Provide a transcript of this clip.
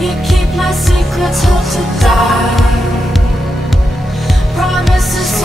You keep my secrets, hope to die. Promises